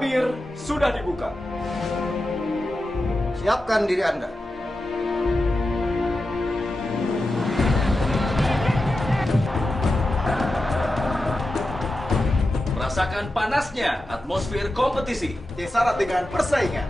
Tabir sudah dibuka. Siapkan diri Anda. Rasakan panasnya atmosfer kompetisi. Yang syarat dengan persaingan.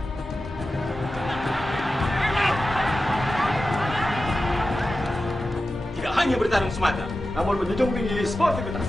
Tidak hanya bertarung semata. Namun menjunjung tinggi sportivitas.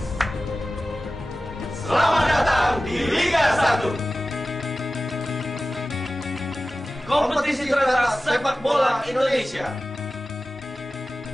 Kompetisi teratas sepak bola Indonesia.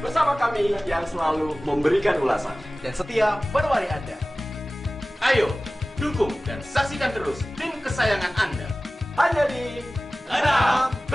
Bersama kami yang selalu memberikan ulasan. dan setia menemani Anda. Ayo, dukung dan saksikan terus tim kesayangan Anda. Hanya di 604